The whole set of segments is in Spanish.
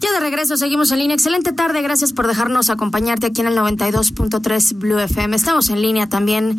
Ya de regreso, seguimos en línea. Excelente tarde, gracias por dejarnos acompañarte aquí en el 92.3 Blue FM. Estamos en línea también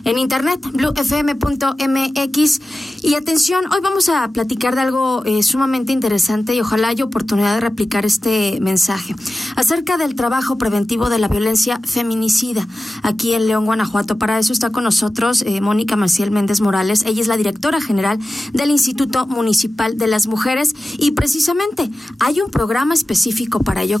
en internet, bluefm.mx. Y atención, hoy vamos a platicar de algo eh, sumamente interesante y ojalá haya oportunidad de replicar este mensaje acerca del trabajo preventivo de la violencia feminicida aquí en León, Guanajuato. Para eso está con nosotros eh, Mónica Maciel Méndez Morales. Ella es la directora general del Instituto Municipal de las Mujeres y precisamente hay un programa específico para ello.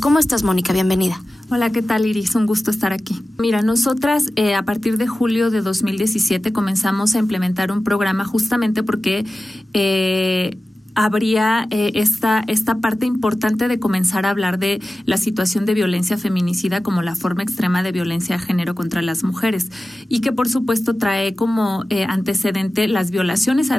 ¿Cómo estás, Mónica? Bienvenida. Hola, ¿qué tal, Iris? Un gusto estar aquí. Mira, nosotras eh, a partir de julio de 2017 comenzamos a implementar un programa justamente porque eh, habría eh, esta, esta parte importante de comenzar a hablar de la situación de violencia feminicida como la forma extrema de violencia de género contra las mujeres y que por supuesto trae como eh, antecedente las violaciones a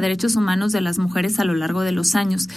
derechos humanos de las mujeres a lo largo de los años,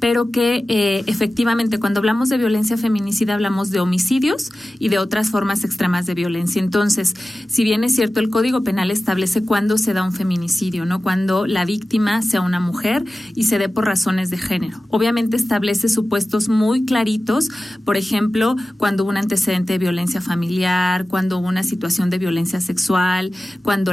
pero que eh, efectivamente cuando hablamos de violencia feminicida hablamos de homicidios y de otras formas extremas de violencia. Entonces, si bien es cierto, el Código Penal establece cuándo se da un feminicidio, ¿no? Cuando la víctima sea una mujer y se dé por razón de género. Obviamente establece supuestos muy claritos, por ejemplo, cuando hubo un antecedente de violencia familiar, cuando hubo una situación de violencia sexual, cuando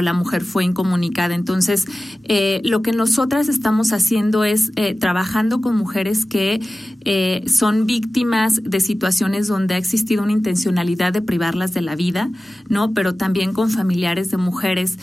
la mujer fue incomunicada. Entonces, eh, lo que nosotras estamos haciendo es eh, trabajando con mujeres que eh, son víctimas de situaciones donde ha existido una intencionalidad de privarlas de la vida, ¿no? Pero también con familiares de mujeres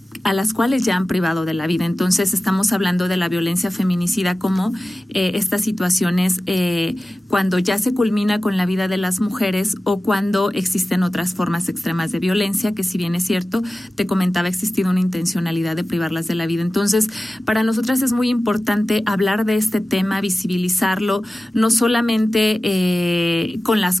a las cuales ya han privado de la vida. Entonces estamos hablando de la violencia feminicida como eh, estas situaciones eh, cuando ya se culmina con la vida de las mujeres o cuando existen otras formas extremas de violencia, que si bien es cierto, te comentaba, ha existido una intencionalidad de privarlas de la vida. Entonces, para nosotras es muy importante hablar de este tema, visibilizarlo, no solamente eh, con las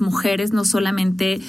mujeres, no solamente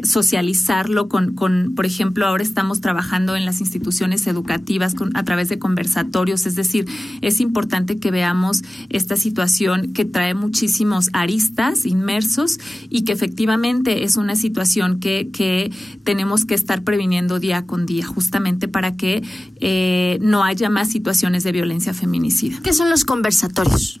socializarlo con, con, por ejemplo, ahora estamos trabajando en las instituciones instituciones educativas a través de conversatorios. Es decir, es importante que veamos esta situación que trae muchísimos aristas inmersos y que efectivamente es una situación que, que tenemos que estar previniendo día con día, justamente para que eh, no haya más situaciones de violencia feminicida. ¿Qué son los conversatorios?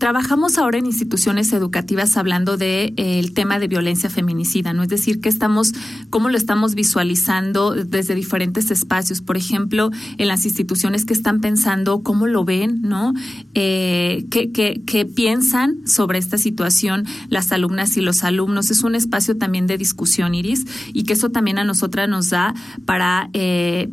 Trabajamos ahora en instituciones educativas hablando de eh, tema de violencia feminicida, ¿no? Es decir, que estamos, cómo lo estamos visualizando desde diferentes espacios. Por ejemplo, en las instituciones que están pensando cómo lo ven, ¿no? Eh, ¿qué, qué, qué piensan sobre esta situación las alumnas y los alumnos? Es un espacio también de discusión, Iris, y que eso también a nosotras nos da para, eh,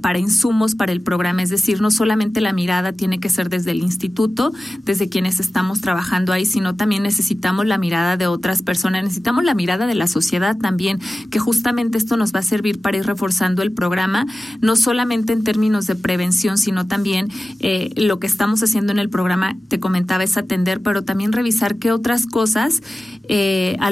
para insumos para el programa. Es decir, no solamente la mirada tiene que ser desde el instituto, desde quienes estamos trabajando trabajando ahí, sino también necesitamos la mirada de otras personas, necesitamos la mirada de la sociedad también, que justamente esto nos va a servir para ir reforzando el programa, no solamente en términos de prevención, sino también eh, lo que estamos haciendo en el programa, te comentaba, es atender, pero también revisar qué otras cosas eh, a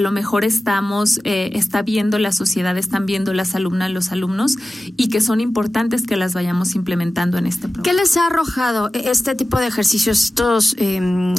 lo mejor estamos, eh, está viendo la sociedad, están viendo las alumnas, los alumnos, y que son importantes que las vayamos implementando en este programa. ¿Qué les ha arrojado este tipo de ejercicios, estos eh,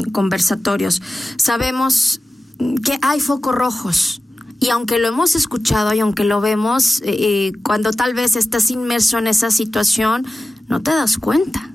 sabemos que hay focos rojos. Y aunque lo hemos escuchado y aunque lo vemos, eh, cuando tal vez estás inmerso en esa situación, no te das cuenta.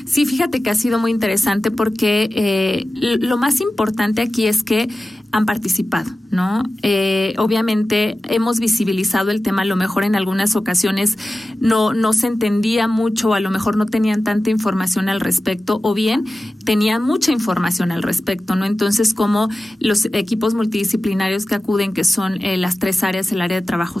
Sí, fíjate que ha sido muy interesante porque eh, lo más importante aquí es que han participado, ¿no? Eh, obviamente hemos visibilizado el tema, a lo mejor en algunas ocasiones no, no se entendía mucho, a lo mejor no tenían tanta información al respecto, o bien tenían mucha información al respecto, ¿no? Entonces, como los equipos multidisciplinarios que acuden, que son eh, las tres áreas, el área de trabajo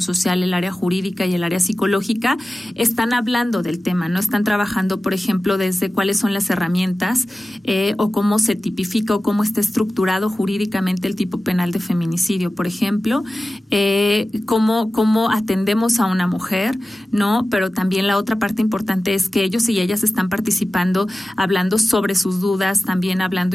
social, el área jurídica y el área psicológica, están hablando del tema, ¿no? Están trabajando, por ejemplo, desde cuáles son las herramientas eh, o cómo se tipifica o cómo está estructurado jurídicamente el tipo penal de feminicidio, por ejemplo, eh, cómo, cómo atendemos a una mujer, ¿no? Pero también la otra parte importante es que ellos y ellas están participando, hablando sobre sus dudas, también hablando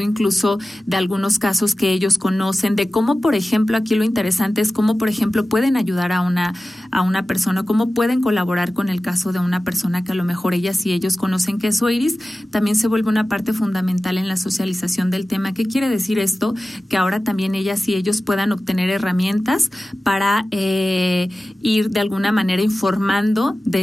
incluso de algunos casos que ellos conocen, de cómo, por ejemplo, aquí lo interesante es cómo, por ejemplo, pueden ayudar a una, a una persona, cómo pueden colaborar con el caso de una persona que a lo mejor ellas y ellos conocen que es Iris, también se vuelve una parte fundamental en la socialización del tema. ¿Qué quiere decir esto? Que ahora también ellas y ellos puedan obtener herramientas para eh, ir de alguna manera informando de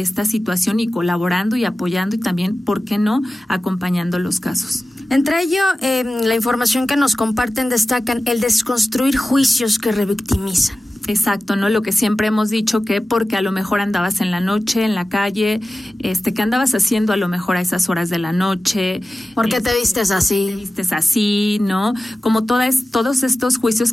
esta situación y colaborando y apoyando y también, ¿por qué no?, acompañando los casos. Entre ello, em, la información que nos comparten destacan el desconstruir juicios que revictimizan. Exacto, ¿no? Lo que siempre hemos dicho que porque a lo mejor andabas en la noche, en la calle, este, ¿qué andabas haciendo a lo mejor a esas horas de la noche? ¿Por qué te este, vistes así? Te vistes así, ¿no? Como todas, todos estos juicios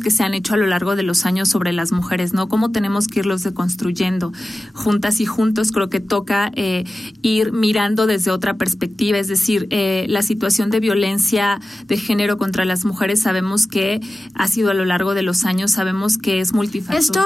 que se han hecho a lo largo de los años sobre las mujeres, ¿no? Cómo tenemos que irlos deconstruyendo. Juntas y juntos creo que toca eh, ir mirando desde otra perspectiva, es decir, eh, la situación de violencia de género contra las mujeres sabemos que ha sido a lo largo de los años, sabemos que es multifactorial esto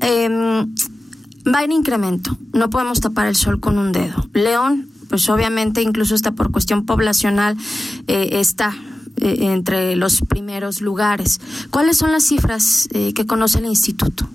em, va en incremento. No podemos tapar el sol con un dedo. León, pues obviamente, incluso está por cuestión poblacional, eh, está eh, entre los primeros lugares. ¿Cuáles son las cifras eh, que conoce el instituto?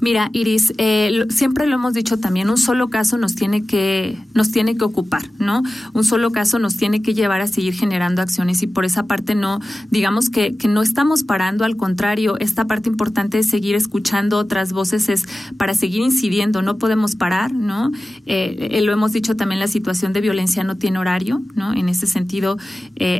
Mira, Iris, eh, siempre lo hemos dicho también, un solo caso nos tiene que nos tiene que ocupar, ¿no? Un solo caso nos tiene que llevar a seguir generando acciones y por esa parte no, digamos que, que no estamos parando, al contrario, esta parte importante de seguir escuchando otras voces es para seguir incidiendo, no podemos parar, ¿no? Eh, eh, lo hemos dicho también, la situación de violencia no tiene horario, ¿no? En ese sentido,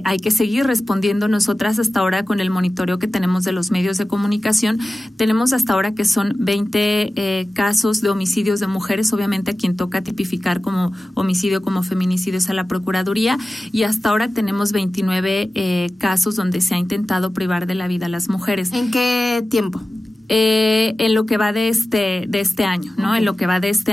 hay que seguir respondiendo nosotras hasta ahora con el monitoreo que tenemos de los medios de comunicación. Tenemos hasta ahora que son 20 eh, casos de homicidios de mujeres, obviamente a quien toca tipificar como homicidio, como feminicidio es a la Procuraduría, y hasta ahora tenemos 29 eh, casos donde se ha intentado privar de la vida a las mujeres. ¿En qué tiempo? Eh, en lo que va de este de este año, ¿no? En lo que va de este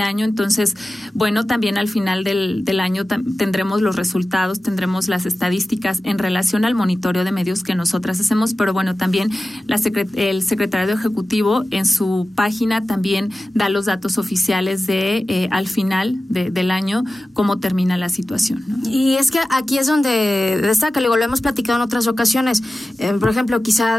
año, entonces, bueno, también al final del, del año tendremos los resultados, tendremos las estadísticas en relación al monitoreo de medios que nosotras hacemos, pero bueno, también la el secretario ejecutivo en su página también da los datos oficiales de eh, al final del año cómo termina la situación. Y es que aquí es donde destaca, lo hemos platicado en otras ocasiones, eh, por ejemplo, quizá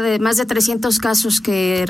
de más de 300 casos que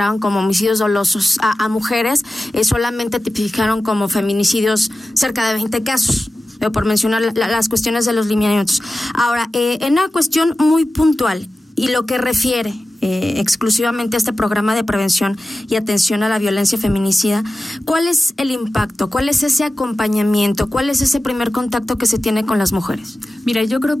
como homicidios dolosos a, mujeres, eh, solamente tipificaron como feminicidios cerca de 20 casos eh, por mencionar las cuestiones de los lineamientos. Ahora, eh, en una cuestión muy puntual y lo que refiere eh, exclusivamente este programa de prevención y atención a la violencia feminicida, ¿cuál es el impacto? ¿Cuál es ese acompañamiento? ¿Cuál es ese primer contacto que se tiene con las mujeres? Mira, yo creo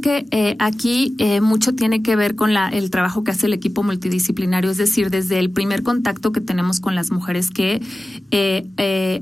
que eh, aquí eh, mucho tiene que ver con la, el trabajo que hace el equipo multidisciplinario, es decir, desde el primer contacto que tenemos con las mujeres, que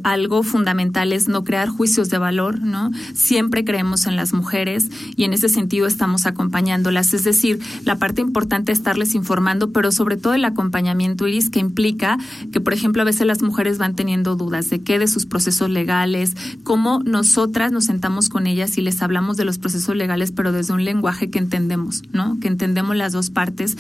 algo fundamental es no crear juicios de valor, ¿no? Siempre creemos en las mujeres y en ese sentido estamos acompañándolas, es decir, la parte importante es estarles informando pero sobre todo el acompañamiento, Iris, que implica que, por ejemplo, a veces las mujeres van teniendo dudas de qué, de sus procesos legales, cómo nosotras nos sentamos con ellas y les hablamos de los procesos legales, pero desde un lenguaje que entendemos, ¿no? Que entendemos las dos partes,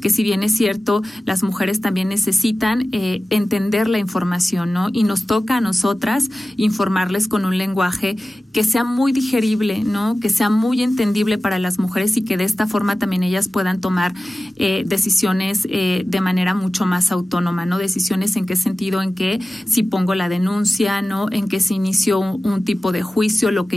que si bien es cierto, las mujeres también necesitan eh, entender la información, ¿no? Y nos toca a nosotras informarles con un lenguaje que sea muy digerible, ¿no? Que sea muy entendible para las mujeres y que de esta forma también ellas puedan tomar eh, decisiones eh, de manera mucho más autónoma, ¿no? Decisiones en qué sentido, en que si pongo la denuncia, ¿no? En que se inició un, tipo de juicio, lo que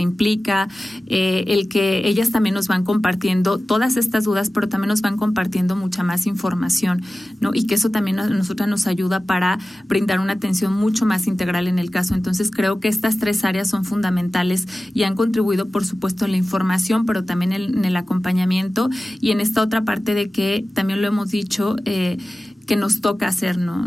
implica, eh, el que ellas también nos van compartiendo todas estas dudas, pero también nos van compartiendo mucha más información, ¿no? Y que eso también a nosotras nos ayuda para brindar una atención mucho más integral en el caso. Entonces creo que estas tres áreas son fundamentales y han contribuido, por supuesto, en la información, pero también en el acompañamiento y en esta otra parte de que también lo hemos dicho, eh, que nos toca hacer, ¿no?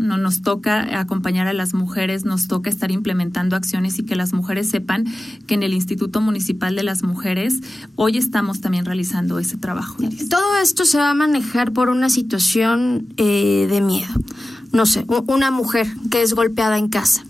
No nos toca acompañar a las mujeres, nos toca estar implementando acciones y que las mujeres sepan que en el Instituto Municipal de las Mujeres hoy estamos también realizando ese trabajo. Todo esto se va a manejar por una situación eh, de miedo. No sé, una mujer que es golpeada en casa.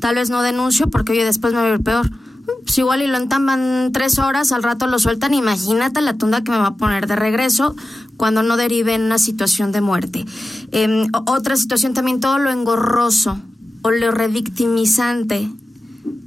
Tal vez no denuncio porque oye, después me va a ver peor pues igual y lo entamban tres horas, al rato lo sueltan, imagínate la tunda que me va a poner de regreso cuando no derive en una situación de muerte. Em, otra situación también, todo lo engorroso o lo revictimizante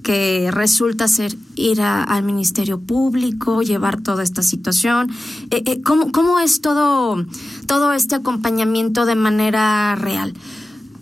que resulta ser ir al Ministerio Público, llevar toda esta situación. Eh, eh, ¿cómo, ¿Cómo es todo, todo este acompañamiento de manera real?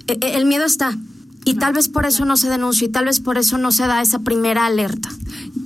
Eh, el miedo está, y tal vez por eso no se denuncia y tal vez por eso no se da esa primera alerta.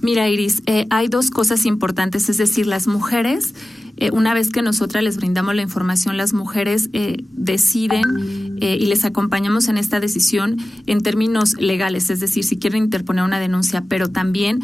Mira, Iris, eh, hay dos cosas importantes, es decir, las mujeres eh, una vez que nosotras les brindamos la información, las mujeres eh, deciden y les acompañamos en esta decisión en términos legales, es decir, si quieren interponer una denuncia, pero también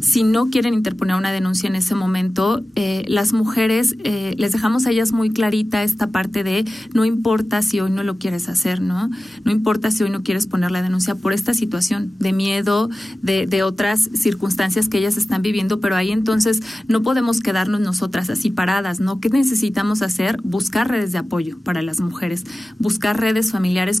si no quieren interponer una denuncia en ese momento, las mujeres les dejamos a ellas muy clarita esta parte de no importa si hoy no lo quieres hacer, ¿no? No importa si hoy no quieres poner la denuncia por esta situación de miedo, de, de otras circunstancias que ellas están viviendo, pero ahí entonces no podemos quedarnos nosotras así ¿no? ¿Qué necesitamos hacer? Buscar redes de apoyo para las mujeres, buscar redes familiares,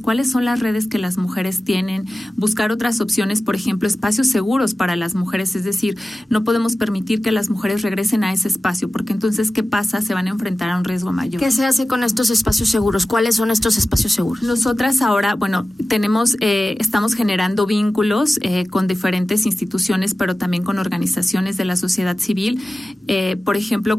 cuáles son las redes que las mujeres tienen, buscar otras opciones, por ejemplo, espacios seguros para las mujeres, es decir, no podemos permitir que las mujeres regresen a ese espacio, porque entonces, ¿qué pasa? Se van a enfrentar a un riesgo mayor. ¿Qué se hace con estos espacios seguros? ¿Cuáles son estos espacios seguros? Nosotras ahora, bueno, tenemos, eh, estamos generando vínculos eh, con diferentes instituciones, pero también con organizaciones de la sociedad civil. Eh, por ejemplo,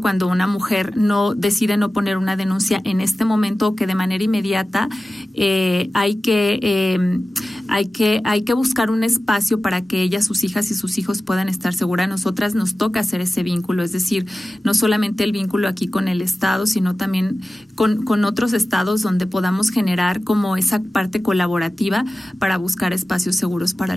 cuando una mujer no decide no poner una denuncia en este momento o que de manera inmediata eh, hay que eh, hay que hay que buscar un espacio para que ella, sus hijas y sus hijos puedan estar seguras. Nosotras nos toca hacer ese vínculo, es decir, no solamente el vínculo aquí con el Estado, sino también con, con otros estados donde podamos generar como esa parte colaborativa para buscar espacios seguros para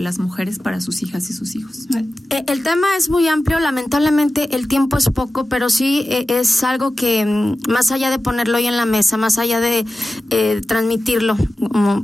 las mujeres, para sus hijas y sus hijos. Eh, el tema es muy amplio, lamentablemente el tiempo es poco, pero sí eh, algo que mm, más allá de ponerlo hoy en la mesa, más allá de eh, transmitirlo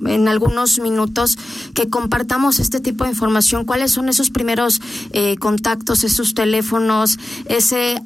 en algunos minutos, que compartamos este tipo de información, cuáles son esos primeros contactos, esos teléfonos, ese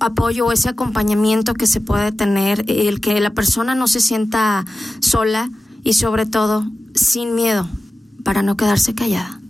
apoyo, ese acompañamiento que se puede tener, el que la persona no se sienta sola y sobre todo sin miedo para no quedarse callada.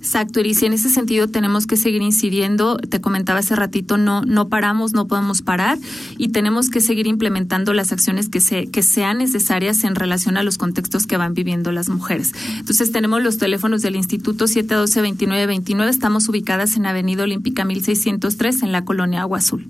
Exacto, y en ese sentido tenemos que seguir incidiendo. Te comentaba hace ratito, no, no paramos, no podemos parar y tenemos que seguir implementando las acciones que, se, que sean necesarias en relación a los contextos que van viviendo las mujeres. Entonces tenemos los teléfonos del Instituto 712-2929. Estamos ubicadas en Avenida Olímpica 1603 en la colonia Agua Azul.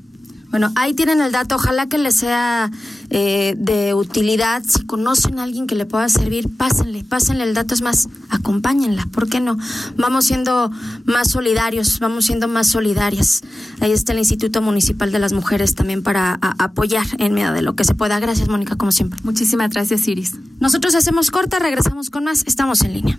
Bueno, ahí tienen el dato. Ojalá que les sea eh, de utilidad. Si conocen a alguien que le pueda servir, pásenle, pásenle el dato. Es más, acompáñenla. ¿Por qué no? Vamos siendo más solidarios, vamos siendo más solidarias. Ahí está el Instituto Municipal de las Mujeres también para apoyar en medio de lo que se pueda. Gracias, Mónica, como siempre. Muchísimas gracias, Iris. Nosotros hacemos corta, regresamos con más. Estamos en línea.